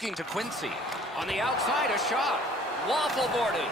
looking to Quincy. On the outside, a shot. Waffle boarding.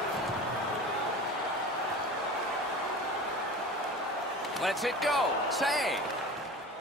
Let's it go. Save.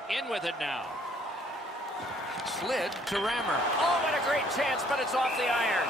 In with it now. Slid to Rammer. Oh, what a great chance, but it's off the iron.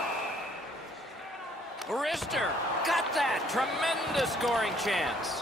Rister. Got that. Tremendous scoring chance.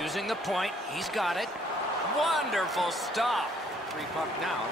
Using the point. He's got it. Wonderful stop. Free puck now.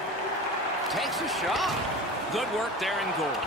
Takes a shot. Good work there in goal.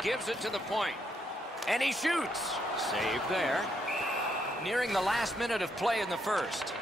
Gives it to the point. And he shoots. Save there. Nearing the last minute of play in the first.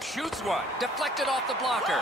Shoots one. Deflected off the blocker.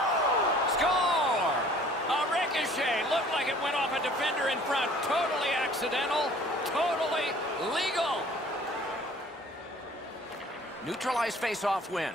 Score! A ricochet. Looked like it went off a defender in front. Totally accidental. Totally legal. Neutralized face-off win.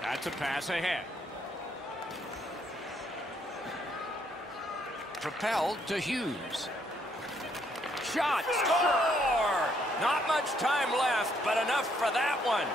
That's a pass ahead. Propelled to Hughes. Shot. Score! Not much time left, but enough for that one.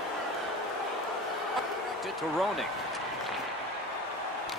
To Roenick.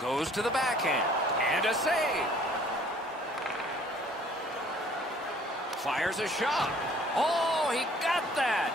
Goes to the backhand. And a save. Fires a shot. Oh, he got that.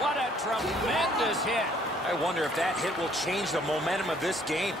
What a tremendous hit. I wonder if that hit will change the momentum of this game.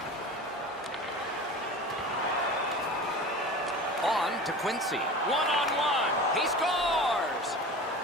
On to Quincy. One-on-one. He scores.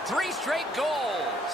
Three straight goals.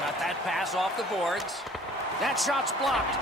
Got that pass off the boards. That shot's blocked.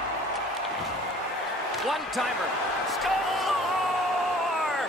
One-timer. Score!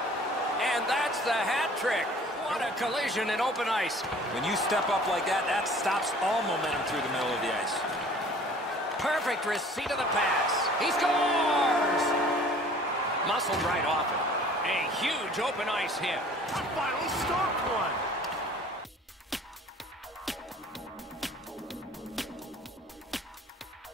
And that's the hat trick. What a collision in open ice. When you step up like that, that stops all momentum through the middle of the ice. Perfect receipt of the pass. He scores! Muscled right off it. A huge open ice hit. Finally stopped one.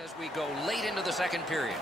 As we go late into the second period.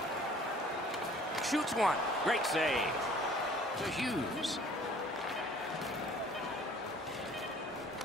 Shoots one. Great save. To Hughes.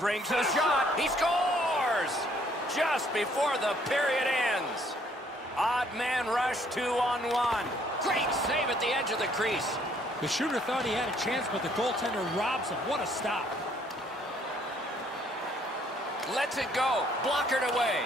Brings a shot. He scores! Just before the period ends. Odd man rush, two on one. Great save at the edge of the crease. The shooter thought he had a chance, but the goaltender robs him. What a stop. Lets it go. Blockered away.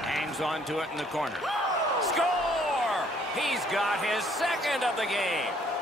Hangs on to it in the corner. Score! He's got his second of the game.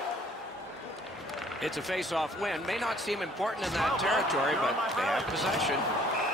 It's a face-off win. May not seem important in that territory, but they have possession.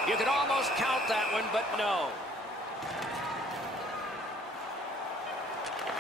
You could almost count that one, but no.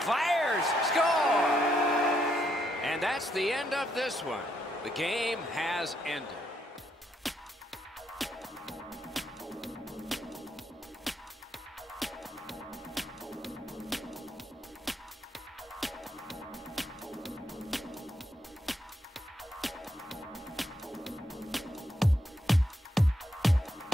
Fires! Score! And that's the end of this one. The game has ended.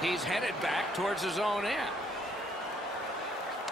He's headed back towards his own end.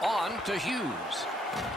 On to Hughes.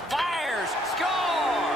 Fires! Score!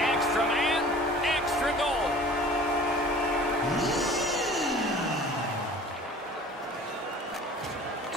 Extra man, extra goal.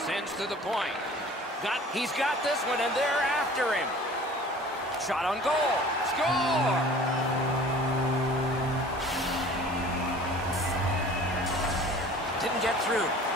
Sends to the point. Got, he's got this one, and they're after him. Shot on goal. Score! Didn't get through.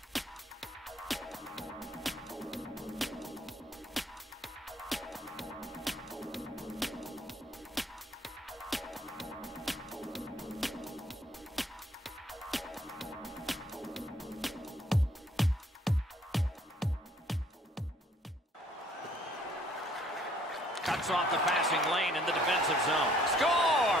Cuts off the passing lane in the defensive zone. Score!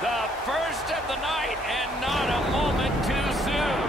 The first of the night, and not a moment too soon.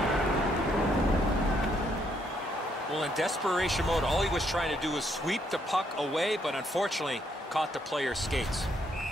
Well, in desperation mode, all he was trying to do was sweep the puck away, but unfortunately caught the player's skates.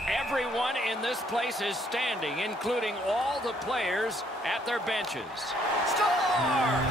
Everyone in this place is standing, including all the players at their benches. Score!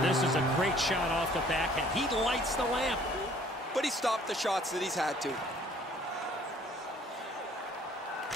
This is a great shot off the back, backhand. He lights the lamp. But he stopped the shots that he's had to.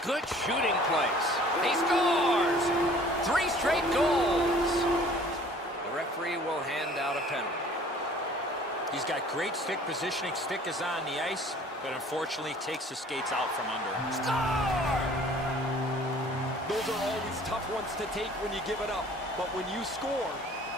Good shooting place. He scores! Three straight goals. The referee will hand out a penalty. He's got great stick positioning. Stick is on the ice, but unfortunately takes the skates out from under. Score! Those are always tough ones to take when you give it up. But when you score,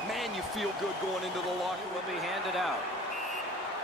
man, you feel good going into the locker room. Will be handed out.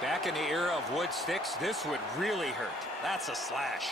Back in the era of wood sticks, this would really hurt. That's a slash.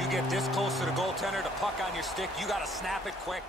You get this close to the goaltender, the puck on your stick, you got to snap it quick.